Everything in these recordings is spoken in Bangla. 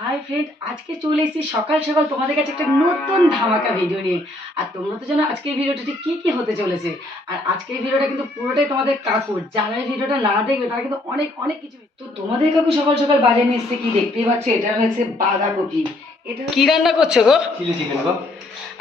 হাই ফ্রেন্ড আজকে চলে এসেছি সকাল সকাল তোমাদের কাছে একটা নতুন ধামাকা ভিডিও নিয়ে। আর তোমরা তো জানো আজকের ভিডিওটা ঠিক কী কী হতে চলেছে। আর আজকের ভিডিওটা কিন্তু পুরোটাই তোমাদের কাকুর। যারা এই ভিডিওটা না দেখবে তারা কিন্তু অনেক অনেক কিছু তো তোমাদের কাকু সকাল সকাল বাজারে নিয়ে এসছে কি দেখতেই পাচ্ছ? এটা হয়েছে বাঁধাকপি। এটা কি রান্না করছ গো? চিলি চিকেন গো।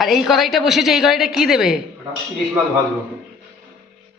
আর এই কড়াইটা বসেছে এই কড়াইটা কি দেবে? ইলিশ মাছ ভাজবো।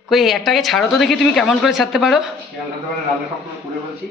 কই একটাকে ছাড়ো তো দেখি তুমি কেমন করে ছাড়তে পারো। রান্না তো রান্না সবসময় করে বলছি।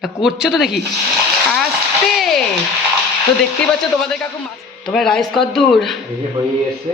তা করছ তো দেখি। আস্তে তো দেখতেই পাচ্ছ তোমাদের কাকু মাছ তোমার রাইস হয়ে এসছে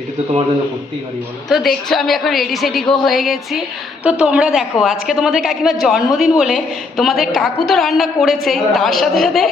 এটা তো তোমার জন্য করতেই পারি বলো। তো দেখছ আমি এখন রেডি সেডি গো হয়ে গেছি। তো তোমরা দেখো আজকে তোমাদের কাকিমার জন্মদিন বলে তোমাদের কাকু তো রান্না করেছে তার সাথে সাথে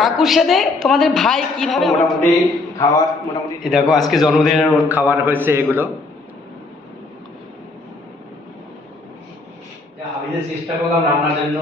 কাকুর সাথে তোমাদের ভাই কীভাবে মোটামুটি খাবার মোটামুটি দেখো আজকে জন্মদিনের খাবার হয়েছে এগুলো। আমি যে চেষ্টা করলাম রান্নার জন্য।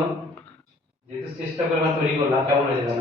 যেহেতু চেষ্টা করলাম তৈরি করলাম কেমন হয়েছে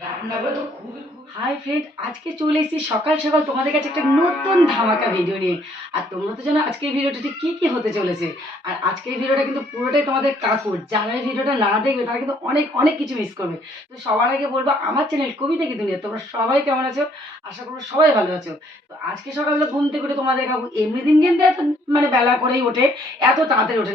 রান্না করে তো খুবই হাই ফ্রেন্ড আজকে চলে এসেছি সকাল সকাল তোমাদের কাছে একটা নতুন ধামাকা ভিডিও নিয়ে। আর তোমরা তো জানো আজকের ভিডিওটা ঠিক কী কী হতে চলেছে। আর আজকের ভিডিওটা কিন্তু পুরোটাই তোমাদের কাকুর। যারা এই ভিডিওটা না দেখবে, তারা কিন্তু অনেক অনেক কিছু মিস করবে। তো সবার আগে বলব, আমার চ্যানেল কবিতা কি দুনিয়া তোমরা সবাই কেমন আছো? আশা করব সবাই ভালো আছো। তো আজকে সকালবেলা ঘুম থেকে উঠে তোমাদের কাকু এমনি দিন কিন্তু এত মানে বেলা করেই ওঠে, এত তাড়াতাড়ি ওঠে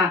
না।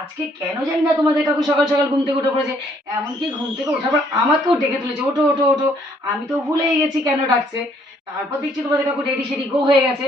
আজকে কেন জানি না তোমাদের কাকু সকাল সকাল ঘুম থেকে উঠে পড়েছে। এমনকি ঘুম থেকে ওঠার পর আমাকেও ডেকে তুলেছে, ওঠো ওঠো ওঠো। আমি তো ভুলেই গেছি, কেন ডাকছে? তারপর দেখছি তোমাদের কাকু রেডি সেডি গো হয়ে গেছে।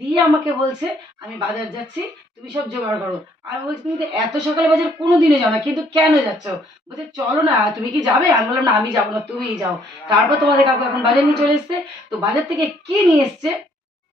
দিয়ে আমাকে বলছে, আমি বাজার যাচ্ছি, তুমি সব জোগাড় করো। আমি বলছি, তুমি তো এত সকালে বাজার কোনো দিনে যাও না, কিন্তু কেন যাচ্ছ? বলছে, চলো না, তুমি কি যাবে? আমি বললাম, না, আমি যাব না, তুমিই যাও। তারপর তোমাদের কাকু এখন বাজার নিয়ে চলে এসছে। তো বাজার থেকে কি নিয়ে এসছে?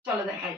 চলো দেখাই।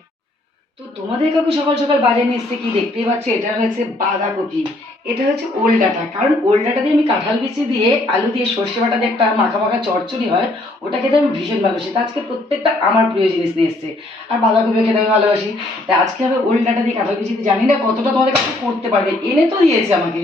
তো তোমাদের কাকু সকাল সকাল বাজার নিয়ে এসছে কি দেখতেই পাচ্ছ? এটা হয়েছে বাঁধাকপি। এটা হচ্ছে ওল ডাটা। কারণ ওল ডাটা দিয়ে আমি কাঁঠাল বিচি দিয়ে আলু দিয়ে সর্ষে বাটা দিয়ে একটা মাখা মাখা চচ্চড়ি হয়, ওটা খেতে আমি ভীষণ ভালোবাসি। তা আজকে প্রত্যেকটা আমার প্রিয় জিনিস নিয়ে এসছে। আর বাঁধাকপি খেতে আমি ভালোবাসি। তা আজকে আমি ওল ডাটা দিয়ে কাঁঠাল বিচি জানি না কতটা তোমাদের কাছে করতে পারবে। এনে তো দিয়েছে আমাকে।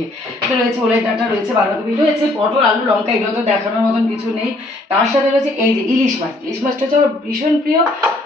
তো রয়েছে ওলের ডাটা, রয়েছে বাঁধাকপি, রয়েছে পটল, আলু, লঙ্কা, এগুলো তো দেখানোর মতন কিছু নেই। তার সাথে রয়েছে এই যে ইলিশ মাছ। ইলিশ মাছটা হচ্ছে আমার ভীষণ প্রিয়।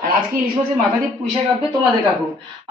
আর আজকে ইলিশ মাছের মাথা দিয়ে পুঁই শাক রাখবে তোমাদের কাকু।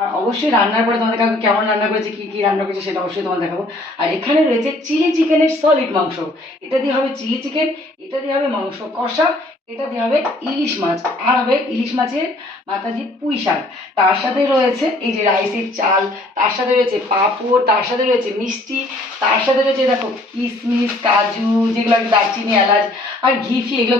আর অবশ্যই রান্নার পরে তোমাদের কাকু কেমন রান্না করেছে, কী কী রান্না করেছে সেটা অবশ্যই তোমাদের দেখাবো। আর এখানে রয়েছে চিলি চিকেনের সলিড মাংস। এটা দিয়ে হবে চিলি চিকেন, এটা দিয়ে হবে মাংস কষা, এটা দিয়ে হবে ইলিশ মাছ, আর হবে ইলিশ মাছের মাথা দিয়ে পুঁই শাক। তার সাথে রয়েছে এই যে রাইসের চাল, তার সাথে রয়েছে পাঁপড়, তার সাথে রয়েছে মিষ্টি, তার সাথে রয়েছে দেখো কিশমিশ কাজু, যেগুলো দারচিনি, এলাচ আর ঘি ফি, এগুলো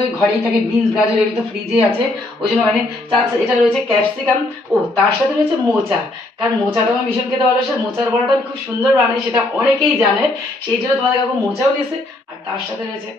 তো ঘরেই থাকে, বিনস, গাজর, এগুলো তো ফ্রিজে আছে। ওই জন্য মানে এটা রয়েছে ক্যাপসিকাম ও, তার সাথে রয়েছে মোচা কারণ মোচাটা আমি ভীষণ খেতে ভালোবাসি মোচার বড়াটা আমি খুব সুন্দর বানাই সেটা অনেকেই জানে। সেই জন্য তোমাদের কাকু মোচাও দিয়েছে, আর তার সাথে রয়েছে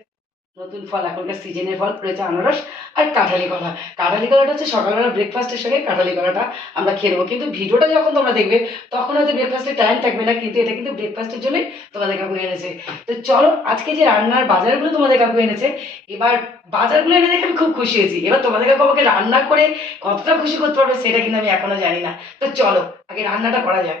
নতুন ফল, এখনকার সিজনের ফল রয়েছে আনারস আর কাঁঠালি কলা। কাঁঠালি কলাটা হচ্ছে সকালবেলা ব্রেকফাস্টের সঙ্গে কাঁঠালি কলাটা আমরা খেয়ে নেব। কিন্তু ভিডিওটা যখন তোমরা দেখবে, তখন হয়তো ব্রেকফাস্টের টাইম থাকবে না, কিন্তু এটা কিন্তু ব্রেকফাস্টের জন্যই তোমাদের কাকু এনেছে। তো চলো, আজকে যে রান্নার বাজারগুলো তোমাদের কাকু এনেছে, এবার বাজারগুলো এনে দেখে আমি খুব খুশি হয়েছি। এবার তোমাদের কাকু আমাকে রান্না করে কতটা খুশি করতে পারবে সেটা কিন্তু আমি এখনও জানি না। তো চলো, আগে রান্নাটা করা যাক।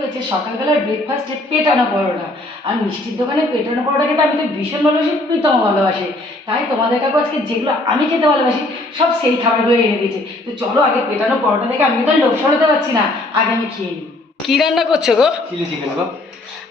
রয়েছে সকালবেলার ব্রেকফাস্টে পেটানো পরোটা। আর মিষ্টির দোকানে পেটানো পরোটা খেতে আমি তো ভীষণ ভালোবাসি প্রীতম ভালোবাসে। তাই তোমাদের কাকু আজকে যেগুলো আমি খেতে ভালোবাসি সব সেই খাবারগুলো এনে দিয়েছে। তো চলো আগে পেটানো পরোটা দেখে আমি তো লোভ সরাতে পারছি না। আগে আমি খেয়ে নিই। কি রান্না করছ গো? চিলি চিকেন গো।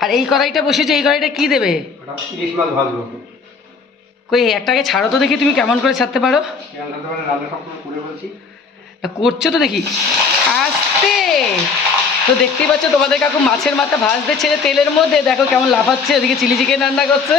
আর এই কড়াইটা বসেছে এই কড়াইটা কি দেবে? ইলিশ মাছ ভাজবো। কই একটাকে ছাড়ো তো দেখি তুমি কেমন করে ছাড়তে পারো। রান্না মানে সবসময় করে বলছি। করছ তো দেখি। আস্তে! তো দেখতেই পাচ্ছ তোমাদের কাকু মাছের মাথা ভাজতে ছেড়ে তেলের মধ্যে দেখো কেমন লাফাচ্ছে ওদিকে চিলি চিকেন রান্না করছে।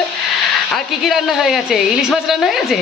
আর কি কি রান্না হয়ে গেছে? ইলিশ মাছ রান্না হয়ে গেছে?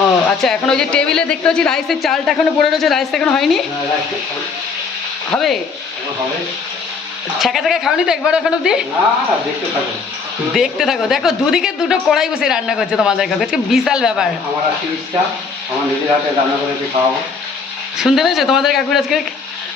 ও আচ্ছা এখন ওই যে টেবিলে দেখতে পাচ্ছি রাইসের চালটা এখনও পড়ে রয়েছে রাইস এখনও হয়নি? হবে? ছ্যাঁকা ছ্যাঁকা খাওনি তো একবার এখন অব্দি দেখতে থাকো দেখো দুদিকে দুটো কড়াই বসে রান্না করছে তোমাদের কাকু আজকে বিশাল ব্যাপার। আমার নিজের হাতে রান্না করে খাওয়াবো। শুনতে পেয়েছ তোমাদের কাকুর আজকে?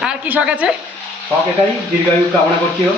আর কি শখ আছে? শখ এটাই দীর্ঘায়ু কামনা করছি ও।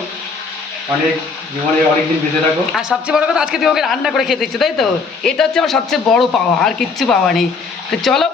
অনেক জীবনে অনেকদিন বেঁচে থাকো। আর সবচেয়ে বড় কথা আজকে তুমি ওকে রান্না করে খেতে ইচ্ছে তাই তো? এটা হচ্ছে আমার সবচেয়ে বড় পাওয়া আর কিচ্ছু পাওয়া নেই। তো চলো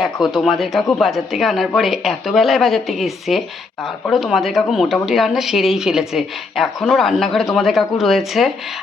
দেখো, তোমাদের কাকু বাজার থেকে আনার পরে এত বেলায় বাজার থেকে এসছে, তারপরেও তোমাদের কাকু মোটামুটি রান্না সেরেই ফেলেছে। এখনও রান্নাঘরে তোমাদের কাকু রয়েছে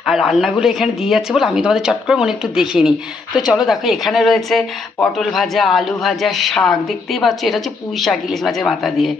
আর রান্নাগুলো এখানে দিয়ে যাচ্ছে বলে আমি তোমাদের চট করে মনে একটু দেখিয়ে নিই। তো চলো দেখো, এখানে রয়েছে পটল ভাজা, আলু ভাজা, শাক। দেখতেই পাচ্ছ, এটা হচ্ছে পুঁই শাক, ইলিশ মাছের মাথা দিয়ে।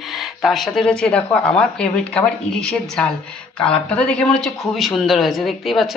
তার সাথে রয়েছে দেখো, আমার ফেভারিট খাবার ইলিশের ঝাল। কালারটা তো দেখে মনে হচ্ছে খুবই সুন্দর হয়েছে, দেখতেই পাচ্ছ?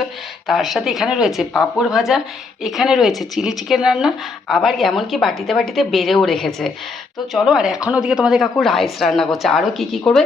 তার সাথে এখানে রয়েছে পাঁপড় ভাজা, এখানে রয়েছে চিলি চিকেন রান্না, আবার এমনকি বাটিতে বাটিতে বেড়েও রেখেছে। তো চলো আর এখন ওদিকে তোমাদের কাকু রাইস রান্না করছে। আরও কী কী করবে?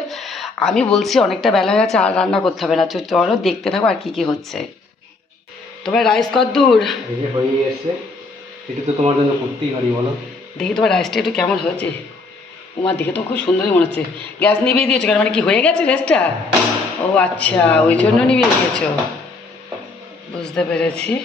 আমি বলছি অনেকটা বেলা হয়ে গেছে আর রান্না করতে হবে না। চলো দেখতে থাকো আর কী কী হচ্ছে। তোমার রাইস কত দূর। হয়ে এসছে এটা তো তোমার জন্য করতেই পারি বলো। দেখি তোমার রাইসটা একটু কেমন হয়েছে। তোমার দেখে তো খুব সুন্দরই মনে হচ্ছে। গ্যাস নিভিয়ে দিয়েছ কেন? মানে কি হয়ে গেছে রাইসটা ও আচ্ছা ওই জন্য নিভিয়ে দিয়েছ। বুঝতে পেরেছি।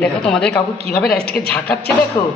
দেখো তোমাদের কাকু কীভাবে রাইসটাকে ঝাঁকাচ্ছে দেখো।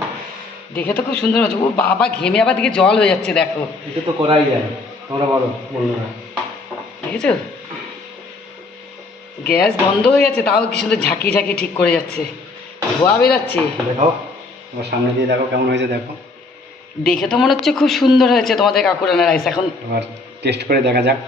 দেখে তো খুব সুন্দর হচ্ছে ও বাবা ঘেমে আবার দিকে জল হয়ে যাচ্ছে দেখো। এটা তো করাই যায় তোমরা বলো বন্ধুরা দেখেছ? গ্যাস বন্ধ হয়ে গেছে তাও কি সুন্দর ঝাঁকি ঝাঁকি ঠিক করে যাচ্ছে। ধোয়া বেরাচ্ছে। দেখো তোমার সামনে দিয়ে দেখো কেমন হয়েছে দেখো। দেখে তো মনে হচ্ছে খুব সুন্দর হয়েছে তোমাদের কাকুরানা রাইস। এখন এবার টেস্ট করে দেখা যাক।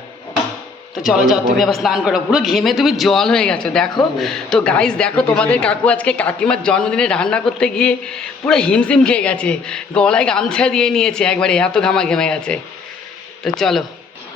তো চলো যাও তুমি আবার স্নান করো। পুরো ঘেমে তুমি জল হয়ে গেছো দেখো। তো গাইস দেখো তোমাদের কাকু আজকে কাকিমার জন্মদিনে রান্না করতে গিয়ে পুরো হিমশিম খেয়ে গেছে। গলায় গামছা দিয়ে নিয়েছে একবারে এত ঘামা ঘেমে গেছে। তো চলো।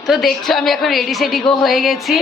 তো দেখছ, আমি এখন রেডি সেডি গো হয়ে গেছি।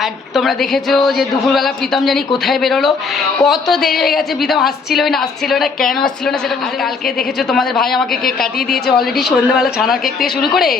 আর তোমরা দেখেছ যে দুপুরবেলা প্রীতম জানি কোথায় বেরোলো? কত দেরি হয়ে গেছে, প্রীতম আসছিলই না আসছিল না, কেন আসছিল না সেটা কালকে দেখেছ, তোমাদের ভাই আমাকে কেক কাটিয়ে দিয়েছে অলরেডি সন্ধ্যেবেলা ছানার কেক থেকে শুরু করে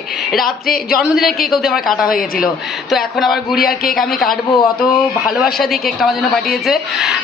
রাত্রে জন্মদিনের কেক অবধি আমার কাটা হয়ে গেছিল। তো এখন আবার গুড়িয়ার কেক আমি কাটবো, অত ভালোবাসা দিয়ে কেকটা আমার জন্য পাঠিয়েছে।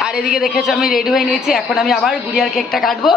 আর এদিকে দেখেছ, আমি রেডি হয়ে নিয়েছি, এখন আমি আবার গুড়িয়ার কেকটা কাটবো।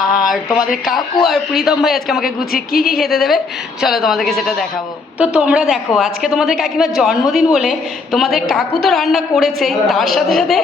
আর তোমাদের কাকু আর প্রীতম ভাই আজকে আমাকে গুছিয়ে কী কী খেতে দেবে, চলো তোমাদেরকে সেটা দেখাবো। তো তোমরা দেখো, আজকে তোমাদের কাকিমার জন্মদিন বলে তোমাদের কাকু তো রান্না করেছে, তার সাথে সাথে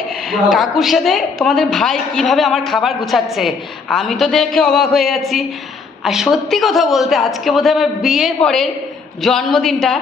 কাকুর সাথে তোমাদের ভাই কীভাবে আমার খাবার গুছাচ্ছে, আমি তো দেখে অবাক হয়ে যাচ্ছি। আর সত্যি কথা বলতে, আজকে বোধহয় আমার বিয়ের পরের জন্মদিনটা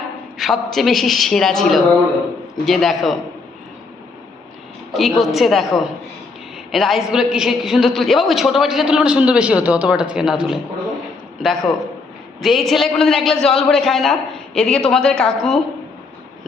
সবচেয়ে বেশি সেরা ছিল। যে দেখো, কি করছে দেখো রাইসগুলো কিসে, কি সুন্দর তুলছে এবার ওই ছোটো বাটিটা তুলে মানে সুন্দর বেশি হতো, অত বাটা থেকে না তুলে। দেখো, যেই ছেলে কোনোদিন এক গ্লাস জল ভরে খায় না এদিকে তোমাদের কাকু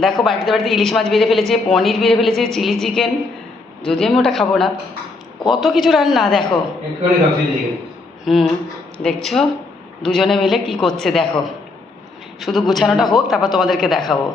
দেখো বাড়িতে বাড়িতে ইলিশ মাছ বেড়ে ফেলেছে পনির বেড়ে ফেলেছে চিলি চিকেন। যদি আমি ওটা খাব না। কত কিছু রান্না দেখো। হুম দেখছ? দুজনে মিলে কি করছে দেখো। শুধু গুছানোটা হোক তারপর তোমাদেরকে দেখাবো।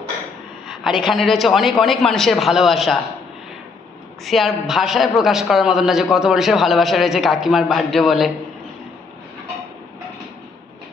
আর এখানে রয়েছে অনেক অনেক মানুষের ভালোবাসা। সে আর ভাষায় প্রকাশ করার মতন না যে কত মানুষের ভালোবাসা রয়েছে কাকিমার বার্থডে বলে।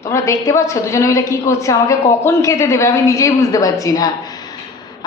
তোমরা দেখতে পাচ্ছ? দুজনে মিলে কি করছে? আমাকে কখন খেতে দেবে? আমি নিজেই বুঝতে পারছি না।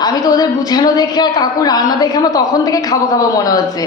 আমি তো ওদের গুছানো দেখে আর কাকুর রান্না দেখে আমার তখন থেকে খাব খাব মনে হচ্ছে।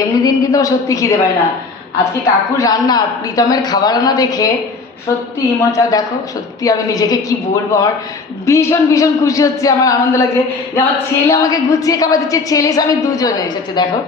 এমনি দিন কিন্তু আমার সত্যি খিদে পায় না। আজকে কাকুর রান্না প্রীতমের খাবার রান্না দেখে সত্যি হচ্ছে দেখো, সত্যি আমি নিজেকে কি বলব? আমার ভীষণ ভীষণ খুশি হচ্ছে, আমার আনন্দ লাগছে যে আমার ছেলে আমাকে গুছিয়ে খাবার দিচ্ছে, ছেলে আমি দুজনে এসেছে, দেখো।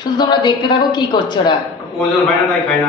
শুধু তোমরা দেখতে থাকো, কি করছ ওরা? ওজন হয় না, তাই খাই না।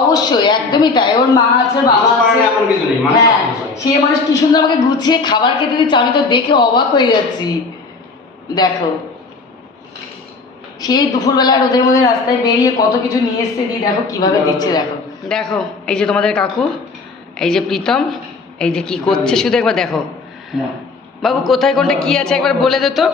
অবশ্যই একদমই তাই। ওর মা আছে বাবা আছে। এমন কিছু নেই, হ্যাঁ সে মানুষ কি সুন্দর আমাকে গুছিয়ে খাবার খেতে দিচ্ছে আমি তো দেখে অবাক হয়ে যাচ্ছি। দেখো সেই দুপুরবেলা রোদের মধ্যে রাস্তায় বেরিয়ে কত কিছু নিয়ে এসছে দিয়ে দেখো কীভাবে দিচ্ছে দেখো। দেখো এই যে তোমাদের কাকু এই যে প্রীতম এই যে কি করছে শুধু একবার দেখো। বাবু কোথায় কোনটা কি আছে একবার বলে দে তো।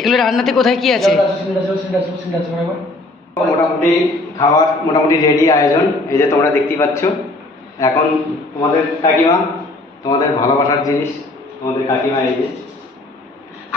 এগুলো রান্নাতে কোথায় কি আছে? মোটামুটি খাবার মোটামুটি রেডি আয়োজন এই যে তোমরা দেখতেই পাচ্ছ। এখন তোমাদের কাকিমা তোমাদের ভালোবাসার জিনিস তোমাদের কাকিমা এই যে।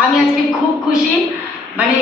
আমি আজকে খুব খুশি মানে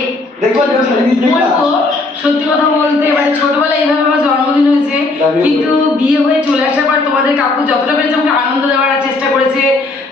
সত্যি কথা বলতে মানে ছোটবেলায় এইভাবে আমার জন্মদিন হয়েছে কিন্তু বিয়ে হয়ে চলে আসার পর তোমাদের কাকু যতটা পেরেছে আমাকে আনন্দ দেওয়ার চেষ্টা করেছে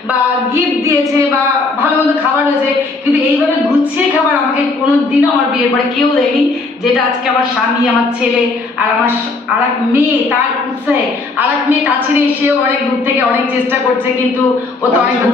বা গিফট দিয়েছে বা ভালো মতো খাবার হয়েছে কিন্তু এইভাবে গুছিয়ে খাবার আমাকে কোনো দিনও আমার বিয়ের পরে কেউ দেয়নি যেটা আজকে আমার স্বামী আমার ছেলে আর আমার আর এক মেয়ে তার উৎসাহে। আর এক মেয়ে কাছে সেও অনেক দূর থেকে অনেক চেষ্টা করছে কিন্তু ও তো অনেক দূর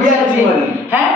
হ্যাঁ?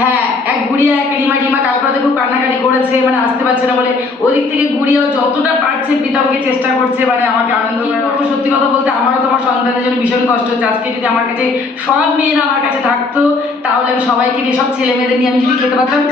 হ্যাঁ এক গুড়িয়া এক রিমা রিমা কালকে খুব কান্নাকাটি করেছে মানে আসতে পারছে না বলে। ওদিক থেকে গুড়িয়াও যতটা পারছে প্রীতমকে চেষ্টা করছে মানে আমাকে আনন্দ করব সত্যি কথা বলতে আমারও তোমার সন্তানের জন্য ভীষণ কষ্ট হচ্ছে। আজকে যদি আমার কাছে সব মেয়েরা আমার কাছে থাকতো তাহলে আমি সবাইকে নিয়ে সব ছেলে মেয়েদের নিয়ে আমি যদি খেতে পারতাম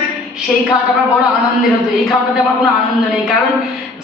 সেই খাওয়াটা আমার বড় আনন্দের হতো। এই খাওয়াটাতে আমার কোনো আনন্দ নেই। কারণ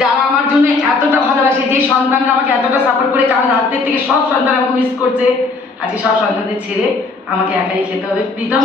যারা আমার জন্য এতটা ভালোবাসে যে সন্তানরা আমাকে এতটা সাপোর্ট করে কাল রাতের থেকে সব সন্তান আমাকে মিস করছে। আজকে সব সন্তানদের ছেড়ে আমাকে একাই খেতে হবে। প্রীতম।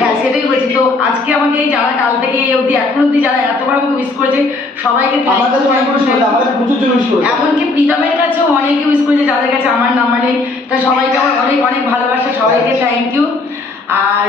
হ্যাঁ সেটাই বলছি। তো আজকে আমাকে এই যারা কাল থেকে এই অবধি এখন অবধি যারা এতবার আমাকে মিস করেছে সবাইকে। এমনকি প্রীতমের কাছেও অনেকে মিস করেছে যাদের কাছে আমার নাম্বার নেই। তা সবাইকে আমার অনেক অনেক ভালোবাসা। সবাইকে থ্যাংক ইউ আর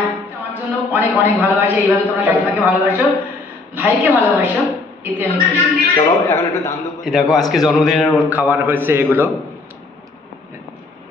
জন্য অনেক অনেক ভালোবাসা এইভাবে তোমরা কাকিমাকে ভালোবাসো। ভাইকে ভালোবাসো এতে আমি খুশি। চলো এখন একটু দাম দেবো। এই দেখো আজকে জন্মদিনের ওর খাবার হয়েছে এগুলো।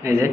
এই যে।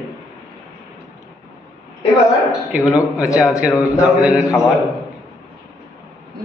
এবার? এগুলো হচ্ছে আজকের ওর জন্মদিনের খাবার।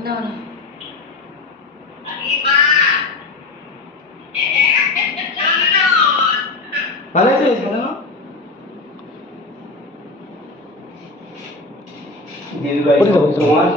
না না। ভালো আছে তোমার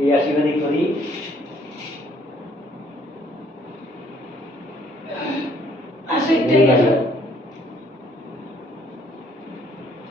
এই আশীর্বাদই করি।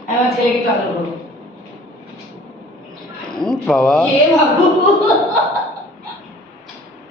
আমার ছেলেকে একটু আদর করো বাবা এ বাবু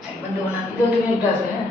একবার দেবো না দিতেও তুমি একটু হ্যাঁ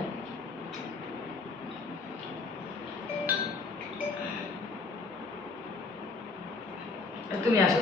তুমি আসো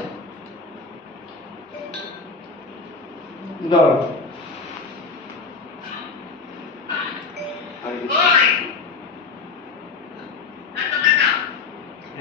দাঁড়াও।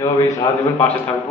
এভাবে সারা জীবন পাশে থাকব।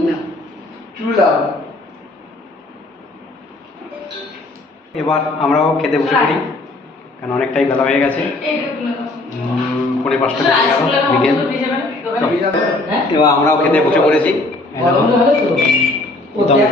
না এবার আমরাও খেতে বসে পড়ি কারণ অনেকটাই বেলা হয়ে গেছে। এইটা তুলে দাও। উম, পৌনে পাঁচটা বেজে গেল বিকেল? হ্যাঁ? এবার আমরাও খেতে বসে পড়েছি। হয়ে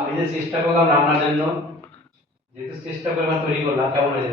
আমি যে চেষ্টা করলাম রান্নার জন্য যেহেতু চেষ্টা করলাম তৈরি করলাম কেমন হয়েছে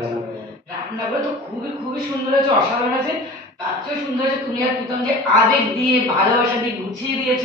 রান্নাগুলো তো খুবই খুবই সুন্দর হয়েছে অসাধারণ আছে তার চেয়েও সুন্দর হয়েছে তুমি আর প্রীতম যে আবেগ দিয়ে ভালোবাসা দিয়ে গুছিয়ে দিয়েছ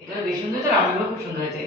এটা বেশ সুন্দর হয়েছে রান্নাগুলো খুব সুন্দর হয়েছে।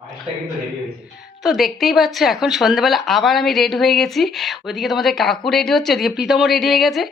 পায়েসটা কিন্তু হেভি হয়েছে। তো দেখতেই পাচ্ছ, এখন সন্ধ্যেবেলা আবার আমি রেডি হয়ে গেছি। ওইদিকে তোমাদের কাকু রেডি হচ্ছে, ওদিকে প্রীতমও রেডি হয়ে গেছে।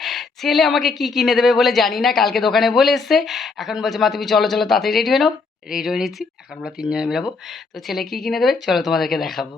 ছেলে আমাকে কি কিনে দেবে বলে জানি না, কালকে দোকানে বলে এসছে। এখন বলছে, মা, তুমি চলো চলো, তাড়াতাড়ি রেডি হয়ে নাও। রেডি হয়ে নিচ্ছি, এখন আমরা তিনজনে বেরাবো। তো ছেলে কি কিনে দেবে? চলো তোমাদেরকে দেখাবো।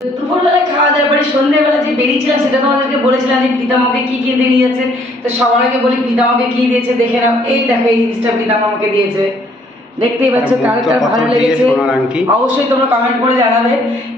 দুপুরবেলা খাওয়া দাওয়ার পরে সন্ধ্যেবেলা যে বেরিয়েছিলাম সেটা তোমাদেরকে বলেছিলাম যে প্রীতম আমাকে কি কিনে যাচ্ছে তো সবার আগে বলি, প্রীতম আমাকে কি দিয়েছে দেখে নাও। এই দেখো, এই জিনিসটা প্রীতম আমাকে দিয়েছে। দেখতেই পাচ্ছ কার কার ভালো লেগেছে? অবশ্যই তোমরা কমেন্ট করে জানাবে।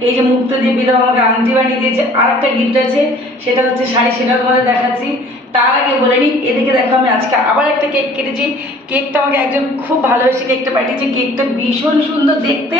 এই যে মুক্ত দিয়ে বিধবা আমাকে আংটি বানিয়ে দিয়েছে আর একটা গিফট আছে সেটা হচ্ছে শাড়ি সেটা তোমাদের দেখাচ্ছি। তার আগে বলে নিই এদিকে দেখো আমি আজকে আবার একটা কেক কেটেছি। কেকটা আমাকে একজন খুব ভালোবেসে কেকটা পাঠিয়েছে। কেকটা ভীষণ সুন্দর দেখতে।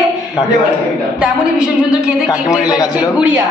তেমনই ভীষণ সুন্দর খেতে। কেকটা পাঠিয়েছে গুড়িয়া।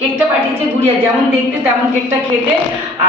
কেকটা পাঠিয়েছে গুড়িয়া। যেমন দেখতে তেমন কেকটা খেতে।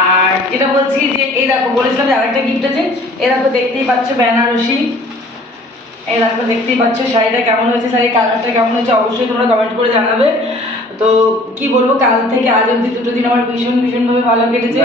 আর যেটা বলছি যে এই দেখো বলেছিলাম যে আরেকটা গিফট আছে। এ দেখো দেখতেই পাচ্ছ বেনারসি। এই দেখো দেখতেই পাচ্ছ শাড়িটা কেমন হয়েছে শাড়ির কালারটা কেমন হয়েছে অবশ্যই তোমরা কমেন্ট করে জানাবে। তো কি বলব কাল থেকে আজ অব্দি দুটো দিন আমার ভীষণ ভীষণভাবে ভালো কেটেছে।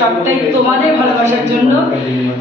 সবটাই তোমাদের ভালোবাসার জন্য।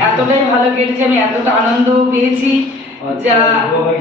এতটাই ভালো কেটেছে আমি এতটা আনন্দ পেয়েছি যা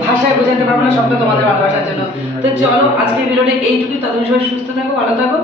ভাষায় বোঝাতে পারব না সবটা তোমাদের ভালোবাসার জন্য। তো চলো আজকের ভিডিওটা এইটুকুই ততদিন সবাই সুস্থ থাকো ভালো থাকো।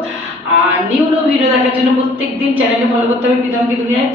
আর নিউ নিউ ভিডিও দেখার জন্য প্রত্যেক দিন চ্যানেলে ফলো করতে হবে প্রীতমকে দুনিয়ায়।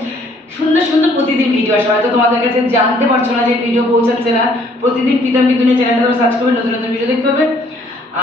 সুন্দর সুন্দর প্রতিদিন ভিডিও আসে। হয়তো তোমাদের কাছে জানতে পারছ না যে ভিডিও পৌঁছাচ্ছে না। প্রতিদিন পিতা দুনিয়া চ্যানেলটা তোমরা সার্চ করবে, নতুন নতুন ভিডিও দেখতে পাবে।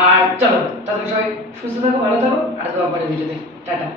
আর চলো তাদের সবাই সুস্থ থাকো, ভালো থাকো। আর তোমার ভিডিও দেখ টাটা।